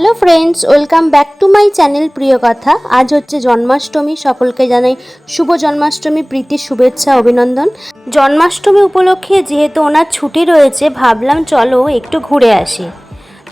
Hello friends, welcome back to my channel Priyo Kotha. আজ হচ্ছে জন্মাষ্টমী, সকলকে জানাই শুভ জন্মাষ্টমী, প্রীতি, শুভেচ্ছা, অভিনন্দন। জন্মাষ্টমী উপলক্ষে যেহেতু ওনার ছুটি রয়েছে, ভাবলাম চলো একটু ঘুরে আসি।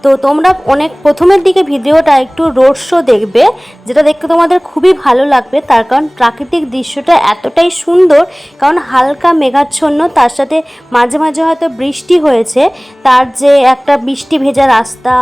তো তোমরা অনেক প্রথমের দিকে ভিডিওটা একটু রোড শো দেখবে, যেটা দেখতে তোমাদের খুবই ভালো লাগবে। তার কারণ প্রাকৃতিক দৃশ্যটা এতটাই সুন্দর, কারণ হালকা মেঘাচ্ছন্ন, তার সাথে মাঝে মাঝে হয়তো বৃষ্টি হয়েছে। তার যে একটা বৃষ্টি ভেজা রাস্তা,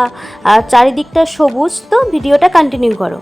আর চারিদিকটা সবুজ, তো ভিডিওটা কন্টিনিউ করো।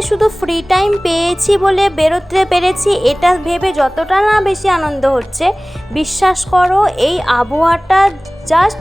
যে শুধু ফ্রি টাইম পেয়েছি বলে বেরোতে পেরেছি, এটা ভেবে যতটা না বেশি আনন্দ হচ্ছে। বিশ্বাস করো, এই আবহাওয়াটা জাস্ট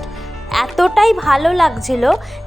এতটাই ভালো লাগছিল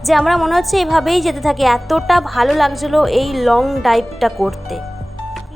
যে আমরা মনে হচ্ছে এভাবেই যেতে থাকি। এতটা ভালো লাগছিল এই লং ড্রাইভটা করতে।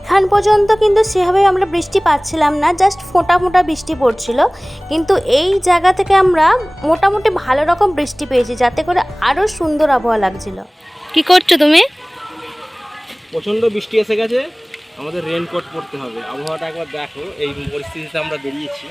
এখান পর্যন্ত কিন্তু সেভাবে আমরা বৃষ্টি পাচ্ছিলাম না জাস্ট ফোঁটা ফোঁটা বৃষ্টি পড়ছিল। কিন্তু এই জায়গা থেকে আমরা মোটামুটি ভালো রকম বৃষ্টি পেয়েছি, যাতে করে আরও সুন্দর আবহাওয়া লাগছিল। কি করছ তুমি? প্রচণ্ড বৃষ্টি এসে গেছে আমাদের রেনকোট পরতে হবে। আবহাওয়াটা একবার দেখো এই পরিস্থিতিতে আমরা বেরিয়েছি।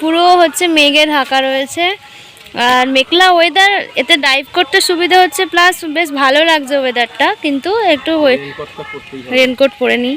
পুরো হচ্ছে মেঘে ঢাকা রয়েছে। আর মেঘলা ওয়েদার এতে ডাইভ করতে সুবিধা হচ্ছে প্লাস বেশ ভালো লাগছে ওয়েদারটা কিন্তু একটু রেনকোট পরে নিই।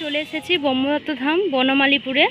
চলে এসেছি ব্রহ্মদত্ত ধাম বনমালীপুরে।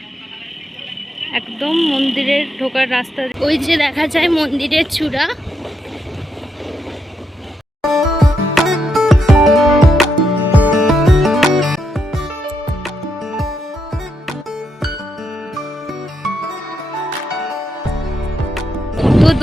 একদম মন্দিরের ঢোকার রাস্তা। ওই যে দেখা যায় মন্দিরের চূড়া।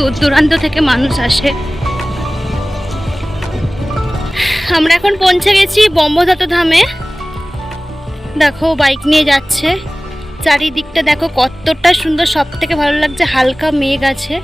দূর দূরান্ত থেকে মানুষ আসে। আমরা এখন পৌঁছে গেছি বম্বদত্ত ধামে। দেখো বাইক নিয়ে যাচ্ছে। চারিদিকটা দেখো কতটা সুন্দর সব থেকে ভালো লাগছে হালকা মেঘ আছে।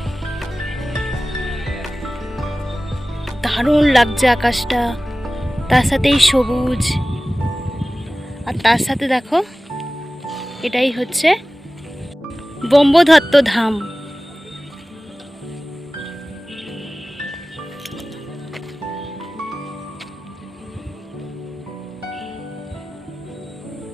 দারুণ লাগছে আকাশটা, তার সাথে এই সবুজ। আর তার সাথে দেখো, এটাই হচ্ছে বম্বদত্ত ধাম।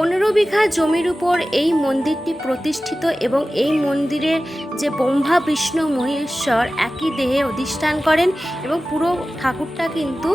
পনেরো বিঘা জমির উপর এই মন্দিরটি প্রতিষ্ঠিত এবং এই মন্দিরের যে ব্রহ্মা, বিষ্ণু, মহেশ্বর একই দেহে অধিষ্ঠান করেন এবং পুরো ঠাকুরটা কিন্তু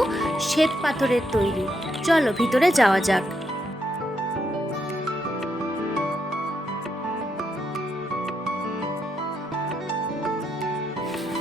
শ্বেত পাথরের তৈরি। চলো ভিতরে যাওয়া যাক।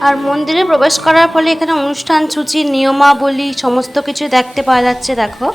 আর মন্দিরে প্রবেশ করার ফলে এখানে অনুষ্ঠান, সূচি, নিয়মাবলী, সমস্ত কিছু দেখতে পাওয়া যাচ্ছে, দেখো।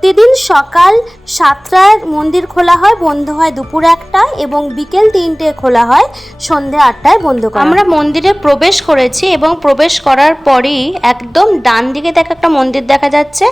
প্রতিদিন সকাল সাতটায় মন্দির খোলা হয়, বন্ধ হয় দুপুর একটা এবং বিকেল তিনটে খোলা হয় সন্ধে আটটায় বন্ধ করা আমরা মন্দিরে প্রবেশ করেছি এবং প্রবেশ করার পরেই একদম ডান দিকে দেখো একটা মন্দির দেখা যাচ্ছে।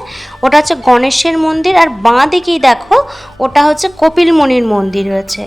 ওটা হচ্ছে গণেশের মন্দির আর বাঁ দিকেই দেখো ওটা হচ্ছে কপিলমণির মন্দির রয়েছে।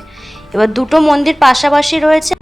এবার দুটো মন্দির পাশাপাশি রয়েছে।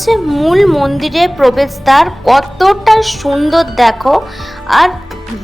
হচ্ছে মূল মন্দিরের প্রবেশদ্বার। কতটা সুন্দর দেখো। আর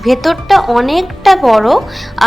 ভেতরটা অনেকটা বড়।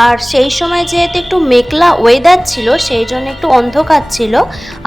আর সেই সময় যেহেতু একটু মেঘলা ওয়েদার ছিল, সেই জন্য একটু অন্ধকার ছিল।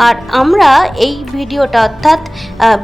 আর আমরা এই ভিডিওটা অর্থাৎ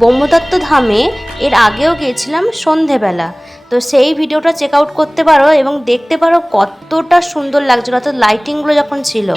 ব্রহ্মদত্ত ধামে এর আগেও গিয়েছিলাম সন্ধেবেলা। তো সেই ভিডিওটা চেক আউট করতে পারো এবং দেখতে পারো কতটা সুন্দর লাগছিল। অর্থাৎ লাইটিংগুলো যখন ছিল।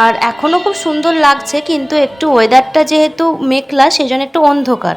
আর এখনও খুব সুন্দর লাগছে, কিন্তু একটু ওয়েদারটা যেহেতু মেঘলা সেই জন্য একটু অন্ধকার।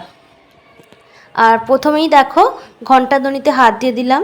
আর প্রথমেই দেখো, ঘণ্টা দনিতে হাত দিয়ে দিলাম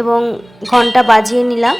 এবং ঘণ্টা বাজিয়ে নিলাম।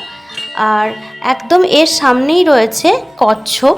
আর একদম এর সামনেই রয়েছে কচ্ছপ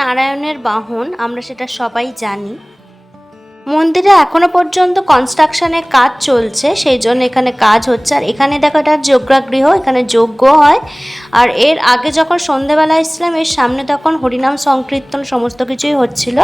নারায়ণের বাহন, আমরা সেটা সবাই জানি। মন্দিরে এখনও পর্যন্ত কনস্ট্রাকশনের কাজ চলছে, সেই জন্য এখানে কাজ হচ্ছে। আর এখানে দেখো এটা যজ্ঞাগৃহ, এখানে যজ্ঞ হয়। আর এর আগে যখন সন্ধেবেলা এসেছিলাম, এর সামনে তখন হরিনাম সংকীর্তন সমস্ত কিছুই হচ্ছিল।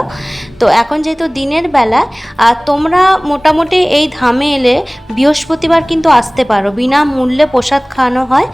তো এখন যেহেতু দিনের বেলা, আর তোমরা মোটামুটি এই ধামে এলে বৃহস্পতিবার কিন্তু আসতে পারো। বিনামূল্যে প্রসাদ খাওয়ানো হয়,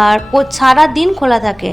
আর সারা দিন খোলা থাকে।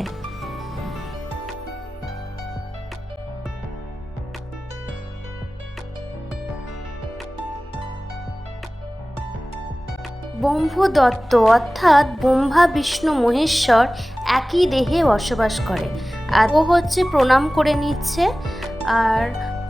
দত্ত অর্থাৎ ব্রহ্মা, বিষ্ণু, মহেশ্বর একই দেহে বসবাস করে। আর ও হচ্ছে প্রণাম করে নিচ্ছে। আর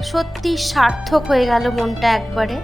সত্যি সার্থক হয়ে গেল মনটা একবারে।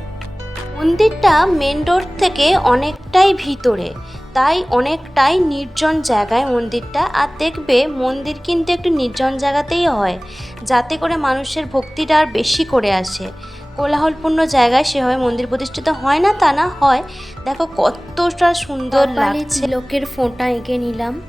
মন্দিরটা মেন রোড থেকে অনেকটাই ভিতরে, তাই অনেকটাই নির্জন জায়গায় মন্দিরটা। আর দেখবে মন্দির কিন্তু একটু নির্জন জায়গাতেই হয়, যাতে করে মানুষের ভক্তিটা আর বেশি করে আসে। কোলাহলপূর্ণ জায়গায় সেভাবে মন্দির প্রতিষ্ঠিত হয় না তা না হয়। দেখো কতটা সুন্দর লাগছে। লোকের ফোঁটা এঁকে নিলাম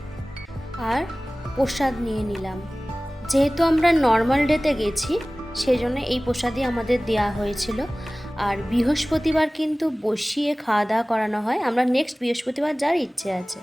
আর প্রসাদ নিয়ে নিলাম। যেহেতু আমরা নর্মাল ডেতে গেছি সেই জন্য এই প্রসাদই আমাদের দেওয়া হয়েছিল। আর বৃহস্পতিবার কিন্তু বসিয়ে খাওয়া দাওয়া করানো হয়। আমরা নেক্সট বৃহস্পতিবার যার ইচ্ছে আছে।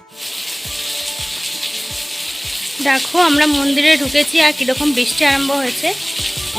দেখো আমরা মন্দিরে ঢুকেছি আর কীরকম বৃষ্টি আরম্ভ হয়েছে।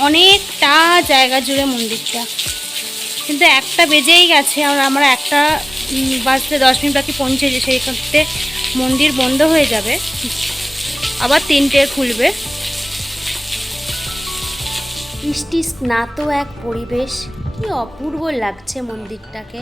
অনেকটা জায়গা জুড়ে মন্দিরটা। কিন্তু একটা বেজেই গেছে, আর আমরা একটা বাজতে দশ মিনিট বাকি পৌঁছেছি সেই ক্ষেত্রে মন্দির বন্ধ হয়ে যাবে। আবার তিনটে খুলবে। বৃষ্টি স্নাত এক পরিবেশ, কি অপূর্ব লাগছে মন্দিরটাকে।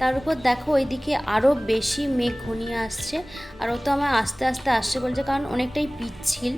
তার উপর দেখো, ওইদিকে আরও বেশি মেঘ ঘনিয়ে আসছে, আর ও তো আমার আস্তে আস্তে আসছে বলছে, কারণ অনেকটাই পিচ্ছিল।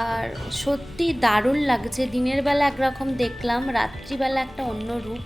আর সত্যি দারুণ লাগছে। দিনের বেলা একরকম দেখলাম, রাত্রিবেলা একটা অন্য রূপ।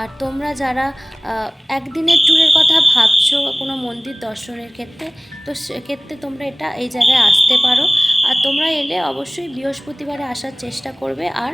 আর তোমরা যারা একদিনের ট্যুরের কথা ভাবছ কোনো মন্দির দর্শনের ক্ষেত্রে, তো সেক্ষেত্রে তোমরা এটা এই জায়গায় আসতে পারো। আর তোমরা এলে অবশ্যই বৃহস্পতিবারে আসার চেষ্টা করবে। আর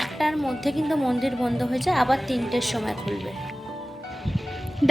একটার মধ্যে কিন্তু মন্দির বন্ধ হয়ে যায়, আবার তিনটের সময় খুলবে।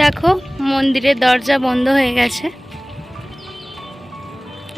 দেখো, মন্দিরের দরজা বন্ধ হয়ে গেছে।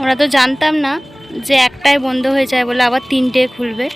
আমরা তো জানতাম না যে একটাই বন্ধ হয়ে যায় বলে আবার তিনটে খুলবে।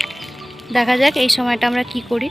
দেখা যাক এই সময়টা আমরা কি করি।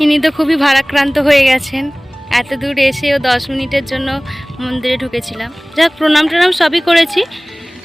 ইনি তো খুবই ভারাক্রান্ত হয়ে গেছেন। এত দূর এসেও দশ মিনিটের জন্য মন্দিরে ঢুকেছিলাম। যাক প্রণাম টনাম সবই করেছি।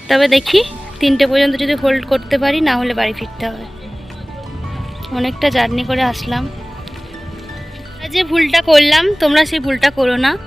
তবে দেখি, তিনটে পর্যন্ত যদি হোল্ড করতে পারি, না হলে বাড়ি ফিরতে হবে। অনেকটা জার্নি করে আসলাম। যে ভুলটা করলাম, তোমরা সেই ভুলটা করো না।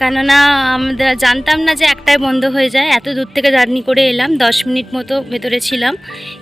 কেননা আমরা জানতাম না যে একটাই বন্ধ হয়ে যায়। এত দূর থেকে জার্নি করে এলাম, দশ মিনিট মতো ভেতরে ছিলাম।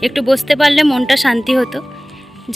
একটু বসতে পারলে মনটা শান্তি হতো।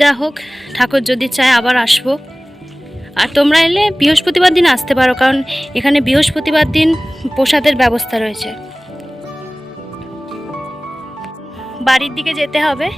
যা হোক, ঠাকুর যদি চায় আবার আসব। আর তোমরা এলে বৃহস্পতিবার দিন আসতে পারো, কারণ এখানে বৃহস্পতিবার দিন প্রসাদের ব্যবস্থা রয়েছে। বাড়ির দিকে যেতে হবে,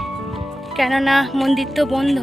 কেননা মন্দির তো বন্ধ।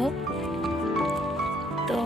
তো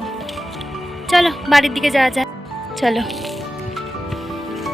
চলো, বাড়ির দিকে যাওয়া যাক। চলো।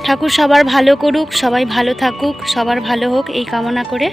ঠাকুর সবার ভালো করুক, সবাই ভালো থাকুক, সবার ভালো হোক, এই কামনা করে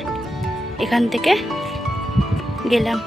এখান থেকে গেলাম।